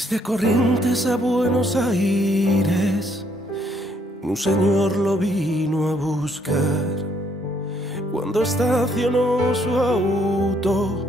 Desde Corrientes a Buenos Aires, un señor lo vino a buscar. Cuando estacionó su auto,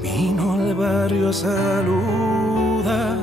vino al barrio a saludar.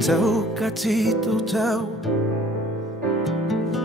Chao, cachito, chao.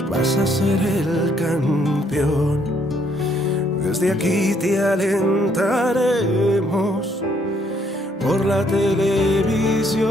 Vas a ser el campeón. Desde aquí te alentaremos por la televisión.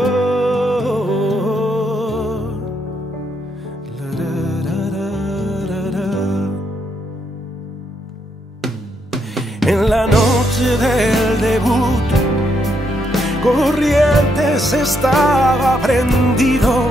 En la noche del debut, Corrientes estaba prendido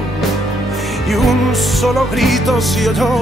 y un solo grito se oyó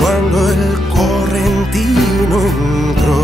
cuando el correntino entró.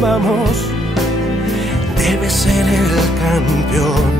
Vamos, debe ser el campeón.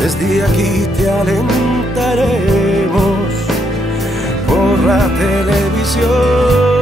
Desde aquí te alentaremos por la televisión.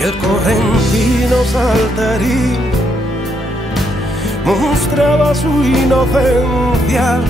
El correntino saltarín mostraba su inocencia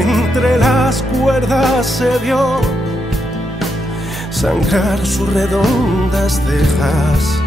entre las cuerdas se vio sangrar sus redondas cejas.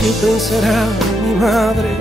¿Qué pensará mi madre?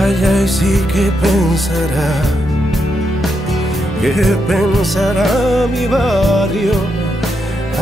Ay, ay, sí que pensará. ¿Qué pensará mi barrio?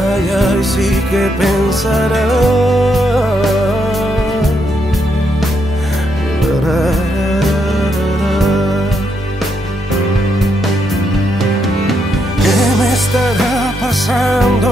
Ay, ay, sí que pensará. Estará pasando?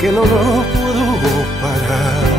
Que no lo puedo parar.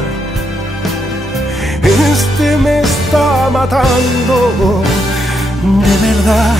Este me está matando, de verdad.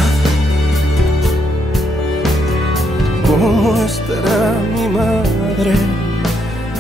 ¿Cómo estará mi madre?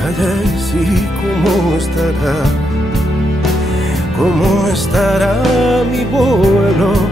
Ay, sí, ¿cómo estará? ¿Cómo estará mi pueblo?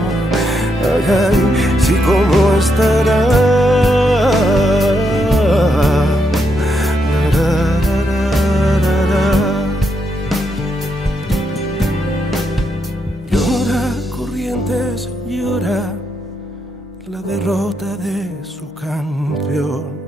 Derrota de su campeón.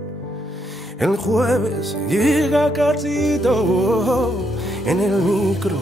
El jueves llega Cachito en el micro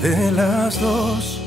de las dos.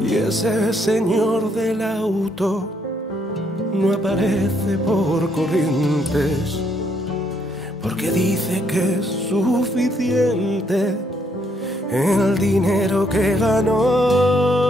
Y ese señor del auto no aparece por corrientes, porque dice que es suficiente el dinero que ganó.